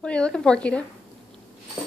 What are you looking for, Kita? Get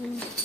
mm.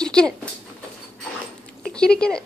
Get it, get it. The kitty, get it.